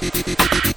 Música